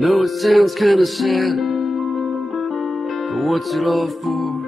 Know it sounds kinda sad, but what's it all for?